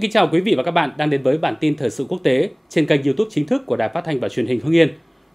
Xin kính chào quý vị và các bạn đang đến với bản tin thời sự quốc tế trên kênh YouTube chính thức của Đài Phát thanh và Truyền hình Hưng Yên.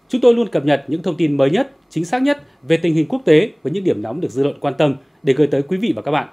Chúng tôi luôn cập nhật những thông tin mới nhất, chính xác nhất về tình hình quốc tế với những điểm nóng được dư luận quan tâm để gửi tới quý vị và các bạn.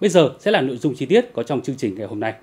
Bây giờ sẽ là nội dung chi tiết có trong chương trình ngày hôm nay.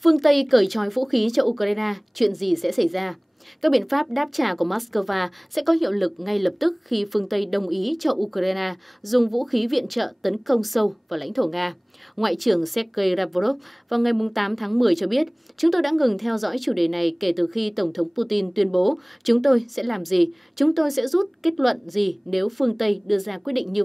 Phương Tây cởi trói vũ khí cho Ukraine, chuyện gì sẽ xảy ra? Các biện pháp đáp trả của Moscow sẽ có hiệu lực ngay lập tức khi phương Tây đồng ý cho Ukraine dùng vũ khí viện trợ tấn công sâu vào lãnh thổ Nga. Ngoại trưởng Sergei Lavrov vào ngày 8 tháng 10 cho biết, chúng tôi đã ngừng theo dõi chủ đề này kể từ khi Tổng thống Putin tuyên bố chúng tôi sẽ làm gì, chúng tôi sẽ rút kết luận gì nếu phương Tây đưa ra quyết định như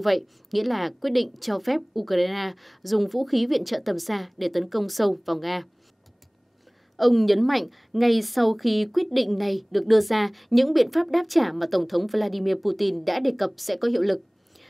vậy, nghĩa là quyết định cho phép Ukraine dùng vũ khí viện trợ tầm xa để tấn công sâu vào Nga. Ông nhấn mạnh, ngay sau khi quyết định này được đưa ra, những biện pháp đáp trả mà Tổng thống Vladimir Putin đã đề cập sẽ có hiệu lực.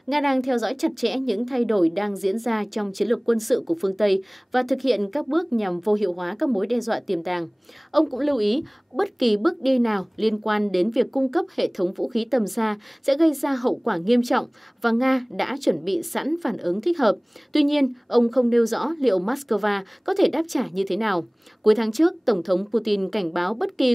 Nga đang theo dõi chặt chẽ những thay đổi đang diễn ra trong chiến lược quân sự của phương Tây và thực hiện các bước nhằm vô hiệu hóa các mối đe dọa tiềm tàng. Ông cũng lưu ý, bất kỳ bước đi nào liên quan đến việc cung cấp hệ thống vũ khí tầm xa sẽ gây ra hậu quả nghiêm trọng và Nga đã chuẩn bị sẵn phản ứng thích hợp. Tuy nhiên, ông không nêu rõ liệu Moscow có thể đáp trả như thế nào. Cuối tháng trước, Tổng thống Putin cảnh báo bất kỳ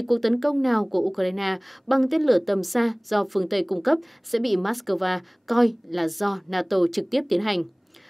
cuộc tấn công nào của Ukraine bằng tên lửa tầm xa do phương Tây cung cấp sẽ bị Moscow coi là là do NATO trực tiếp tiến hành.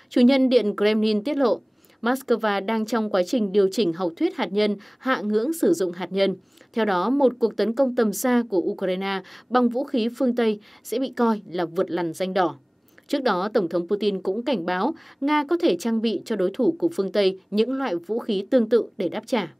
Chủ nhân Điện Kremlin tiết lộ, Moscow đang trong quá trình điều chỉnh học thuyết hạt nhân hạ ngưỡng sử dụng hạt nhân. Theo đó, một cuộc tấn công tầm xa của Ukraine bằng vũ khí phương Tây sẽ bị coi là vượt lằn danh đỏ. Trước đó, Tổng thống Putin cũng cảnh báo Nga có thể trang bị cho đối thủ của phương Tây những loại vũ khí tương tự để đáp trả.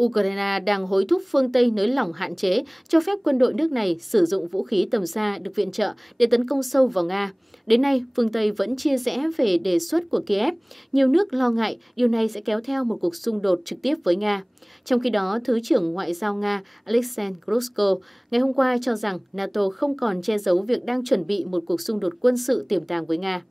Ukraine đang hối thúc phương Tây nới lỏng hạn chế cho phép quân đội nước này sử dụng vũ khí tầm xa được viện trợ để tấn công sâu vào Nga. Đến nay, phương Tây vẫn chia rẽ về đề xuất của Kiev. Nhiều nước lo ngại điều này sẽ kéo theo một cuộc xung đột trực tiếp với Nga. Trong khi đó, Thứ trưởng Ngoại giao Nga Alexander Grushko ngày hôm qua cho rằng NATO không còn che giấu việc đang chuẩn bị một cuộc xung đột quân sự tiềm tàng với Nga.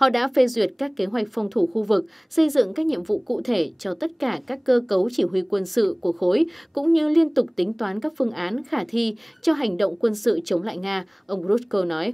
Họ đã phê duyệt các kế hoạch phòng thủ khu vực, xây dựng các nhiệm vụ cụ thể cho tất cả các cơ cấu chỉ huy quân sự của khối, cũng như liên tục tính toán các phương án khả thi cho hành động quân sự chống lại Nga, ông Grushko nói.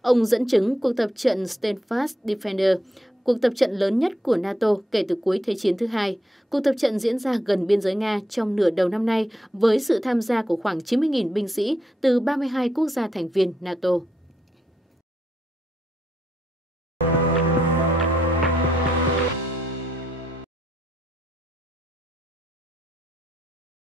Ông dẫn chứng cuộc tập trận Steadfast Defender, cuộc tập trận lớn nhất của NATO kể từ cuối Thế chiến thứ hai. Cuộc tập trận diễn ra gần biên giới Nga trong nửa đầu năm nay với sự tham gia của khoảng 90.000 binh sĩ từ 32 quốc gia thành viên NATO.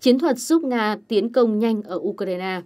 Chiến thuật giúp Nga tiến công nhanh ở Ukraine.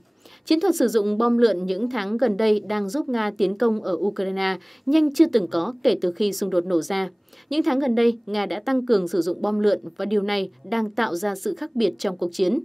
Chiến thuật sử dụng bom lượn những tháng gần đây đang giúp Nga tiến công ở Ukraine nhanh chưa từng có kể từ khi xung đột nổ ra. Những tháng gần đây, Nga đã tăng cường sử dụng bom lượn và điều này đang tạo ra sự khác biệt trong cuộc chiến.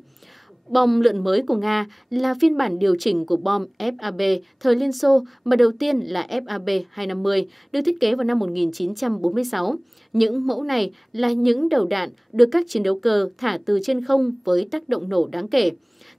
Bom lượn mới của Nga là phiên bản điều chỉnh của bom FAB thời Liên Xô mà đầu tiên là FAB-250, được thiết kế vào năm 1946. Những mẫu này là những đầu đạn được các chiến đấu cơ thả từ trên không với tác động nổ đáng kể.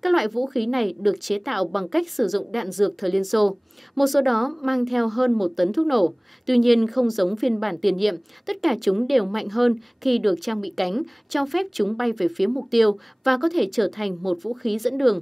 Các loại vũ khí này được chế tạo bằng cách sử dụng đạn dược thời Liên Xô. Một số đó mang theo hơn một tấn thuốc nổ. Tuy nhiên, không giống phiên bản tiền nhiệm, tất cả chúng đều mạnh hơn khi được trang bị cánh, cho phép chúng bay về phía mục tiêu và có thể trở thành một vũ khí dẫn đường.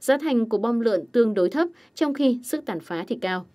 Giá thành của bom lượn tương đối thấp, trong khi sức tàn phá thì cao.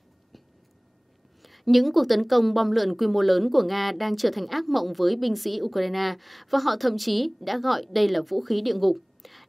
Những cuộc tấn công bom lượn quy mô lớn của Nga đang trở thành ác mộng với binh sĩ Ukraine và họ thậm chí đã gọi đây là vũ khí địa ngục.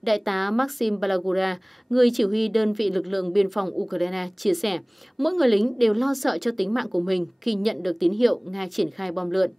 Đại tá Maxim Balagura, người chỉ huy đơn vị lực lượng biên phòng Ukraine, chia sẻ, mỗi người lính đều lo sợ cho tính mạng của mình khi nhận được tín hiệu Nga triển khai bom lượn.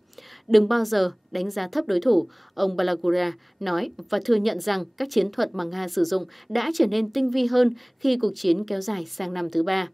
Đừng bao giờ đánh giá thấp đối thủ, ông Balagura nói và thừa nhận rằng các chiến thuật mà Nga sử dụng đã trở nên tinh vi hơn khi cuộc chiến kéo dài sang năm thứ ba.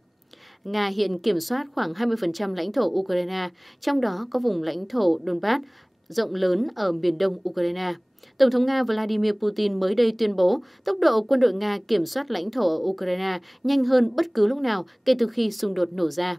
Nga hiện kiểm soát khoảng 20% lãnh thổ Ukraine, trong đó có vùng lãnh thổ Donbass rộng lớn ở miền đông Ukraine. Tổng thống Nga Vladimir Putin mới đây tuyên bố tốc độ quân đội Nga kiểm soát lãnh thổ ở Ukraine nhanh hơn bất cứ lúc nào kể từ khi xung đột nổ ra.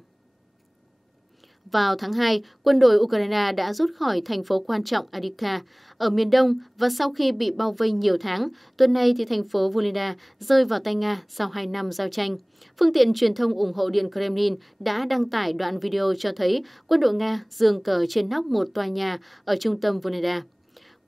Vào tháng 2, quân đội Ukraine đã rút khỏi thành phố quan trọng Adivka ở miền đông và sau khi bị bao vây nhiều tháng, tuần này thì thành phố Volhynia rơi vào tay Nga sau 2 năm giao tranh. Phương tiện truyền thông ủng hộ Điện Kremlin đã đăng tải đoạn video cho thấy quân đội Nga dương cờ trên nóc một tòa nhà ở trung tâm Volhynia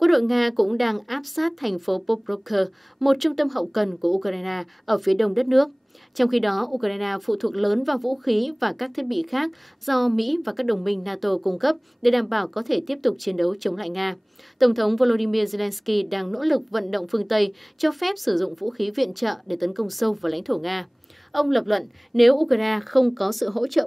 quân đội Nga cũng đang áp sát thành phố Pokrovka, một trung tâm hậu cần của Ukraine ở phía đông đất nước. Trong khi đó, Ukraine phụ thuộc lớn vào vũ khí và các thiết bị khác do Mỹ và các đồng minh NATO cung cấp để đảm bảo có thể tiếp tục chiến đấu chống lại Nga. Tổng thống Volodymyr Zelensky đang nỗ lực vận động phương Tây cho phép sử dụng vũ khí viện trợ để tấn công sâu vào lãnh thổ Nga. Ông lập luận nếu Ukraine không có sự hỗ trợ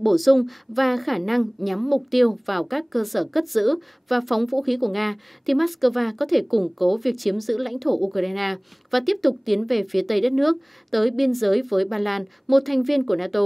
bổ sung và khả năng nhắm mục tiêu vào các cơ sở cất giữ và phóng vũ khí của Nga, thì Moscow có thể củng cố việc chiếm giữ lãnh thổ Ukraine và tiếp tục tiến về phía tây đất nước, tới biên giới với Ba Lan, một thành viên của NATO.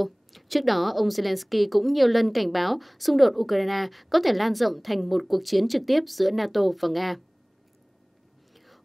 Trước đó, ông Zelensky cũng nhiều lần cảnh báo xung đột Ukraine có thể lan rộng thành một cuộc chiến trực tiếp giữa NATO và Nga.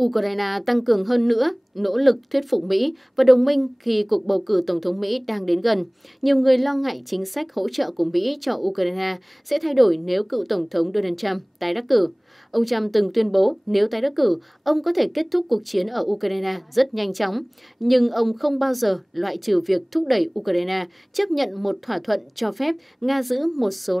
Ukraine tăng cường hơn nữa nỗ lực thuyết phục Mỹ và đồng minh khi cuộc bầu cử Tổng thống Mỹ đang đến gần. Nhiều người lo ngại chính sách hỗ trợ của Mỹ cho Ukraine sẽ thay đổi nếu cựu Tổng thống Donald Trump tái đắc cử. Ông Trump từng tuyên bố nếu tái đắc cử, ông có thể kết thúc cuộc chiến ở Ukraine rất nhanh chóng, nhưng ông không bao giờ loại trừ việc thúc đẩy Ukraine chấp nhận một thỏa thuận cho phép Nga giữ một số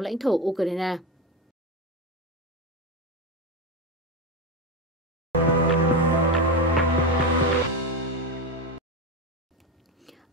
lãnh thổ Ukraine.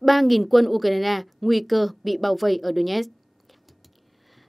3.000 quân Ukraine nguy cơ bị bao vây ở Donetsk.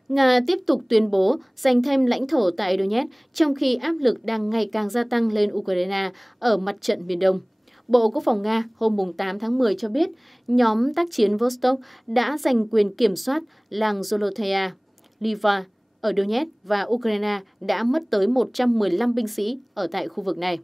Nga tiếp tục tuyên bố giành thêm lãnh thổ tại Donetsk trong khi áp lực đang ngày càng gia tăng lên Ukraine ở mặt trận miền Đông. Bộ Quốc phòng Nga hôm 8 tháng 10 cho biết nhóm tác chiến Vostok đã giành quyền kiểm soát làng Zolotea, Liva ở Donetsk và Ukraine đã mất tới 115 binh sĩ ở tại khu vực này.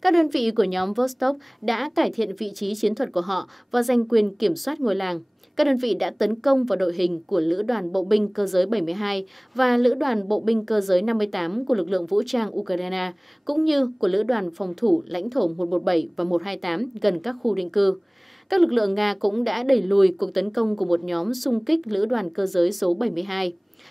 Các đơn vị của nhóm Vostok đã cải thiện vị trí chiến thuật của họ và giành quyền kiểm soát ngôi làng. Các đơn vị đã tấn công vào đội hình của Lữ đoàn Bộ binh Cơ giới 72 và Lữ đoàn Bộ binh Cơ giới 58 của lực lượng vũ trang Ukraine, cũng như của Lữ đoàn Phòng thủ lãnh thổ 117 và 128 gần các khu định cư. Các lực lượng Nga cũng đã đẩy lùi cuộc tấn công của một nhóm xung kích Lữ đoàn Cơ giới số 72.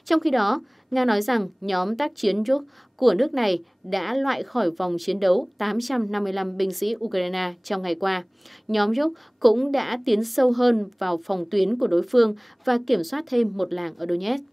Trong khi đó, Nga nói rằng nhóm tác chiến Yuk của nước này đã loại khỏi vòng chiến đấu 855 binh sĩ Ukraine trong ngày qua. Nhóm Yuk cũng đã tiến sâu hơn vào phòng tuyến của đối phương và kiểm soát thêm một làng ở Donetsk.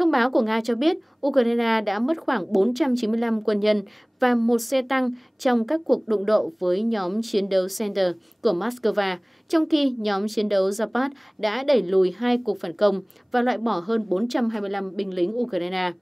Thông báo của Nga cho biết Ukraine đã mất khoảng 495 quân nhân và một xe tăng trong các cuộc đụng độ với nhóm chiến đấu Center của Moscow, trong khi nhóm chiến đấu Zapad đã đẩy lùi hai cuộc phản công và loại bỏ hơn 425 binh lính Ukraine.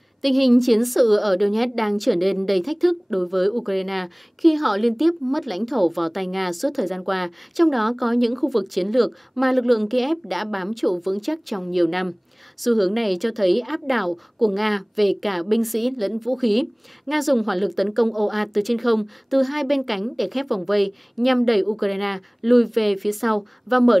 Tình hình chiến sự ở Donetsk đang trở nên đầy thách thức đối với Ukraine khi họ liên tiếp mất lãnh thổ vào tay Nga suốt thời gian qua, trong đó có những khu vực chiến lược mà lực lượng Kiev đã bám trụ vững chắc trong nhiều năm. Xu hướng này cho thấy áp đảo của Nga về cả binh sĩ lẫn vũ khí. Nga dùng hỏa lực tấn công ồ ạt từ trên không, từ hai bên cánh để khép vòng vây, nhằm đẩy Ukraine lùi về phía sau và mở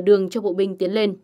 đường cho bộ binh tiến lên.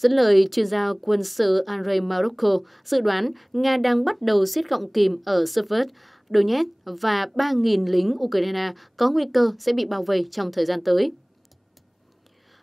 Dẫn lời chuyên gia quân sự Andrei Marocco, dự đoán Nga đang bắt đầu siết gọng kìm ở Seversk, Donetsk và 3.000 lính Ukraine có nguy cơ sẽ bị bao vây trong thời gian tới.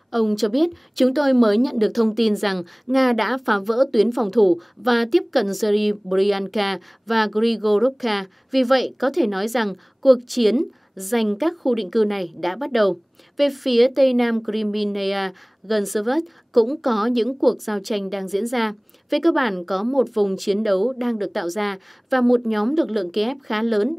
Ông cho biết, chúng tôi mới nhận được thông tin rằng Nga đã phá vỡ tuyến phòng thủ và tiếp cận Zeri Bryanka và Grigorovka. Vì vậy, có thể nói rằng cuộc chiến giành các khu định cư này đã bắt đầu. Về phía Tây Nam Crimea, gần Seversk, cũng có những cuộc giao tranh đang diễn ra. Về cơ bản, có một vùng chiến đấu đang được tạo ra và một nhóm lực lượng Kiev khá lớn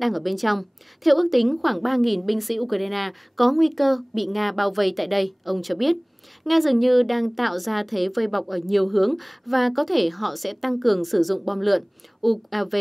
đang ở bên trong. Theo ước tính, khoảng 3.000 binh sĩ Ukraine có nguy cơ bị Nga bao vây tại đây, ông cho biết. Nga dường như đang tạo ra thế vây bọc ở nhiều hướng và có thể họ sẽ tăng cường sử dụng bom lượn, UAV,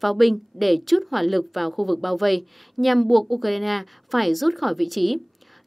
pháo binh để chút hỏa lực vào khu vực bao vây, nhằm buộc Ukraine phải rút khỏi vị trí.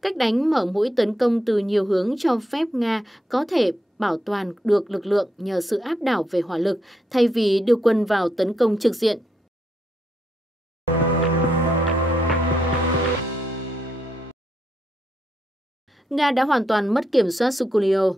Cách đánh mở mũi tấn công từ nhiều hướng cho phép Nga có thể bảo toàn được lực lượng nhờ sự áp đảo về hỏa lực thay vì đưa quân vào tấn công trực diện. Nga đã hoàn toàn mất kiểm soát Sukulio.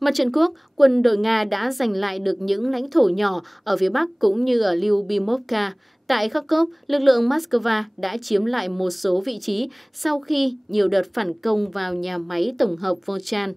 Mặt trận quốc, quân đội Nga đã giành lại được những lãnh thổ nhỏ ở phía Bắc cũng như ở Lyubimovka. Tại Kharkov, lực lượng Moscow đã chiếm lại một số vị trí sau khi nhiều đợt phản công vào nhà máy tổng hợp Volchan.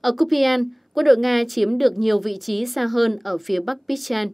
Ở Kupian, quân đội Nga chiếm được nhiều vị trí xa hơn ở phía Bắc Pichan,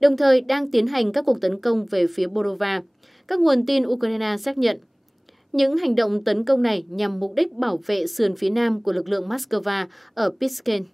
đồng thời đang tiến hành các cuộc tấn công về phía Borova. Các nguồn tin Ukraine xác nhận những hành động tấn công này nhằm mục đích bảo vệ sườn phía nam của lực lượng Moscow ở Pisken.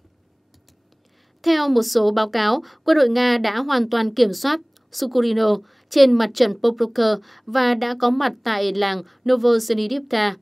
Theo một số báo cáo, quân đội Nga đã hoàn toàn kiểm soát Sukurino trên mặt trận Poproker và đã có mặt tại làng Novosenidivka.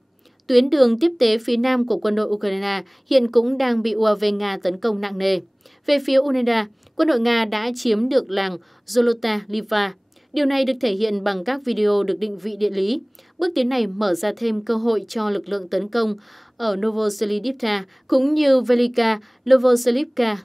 Tuyến đường tiếp tế phía nam của quân đội Ukraine hiện cũng đang bị UAV Nga tấn công nặng nề. Về phía Uneda, quân đội Nga đã chiếm được làng Zolota Liva. Điều này được thể hiện bằng các video được định vị địa lý. Bước tiến này mở ra thêm cơ hội cho lực lượng tấn công ở Novoselivka cũng như Velika Novoselivka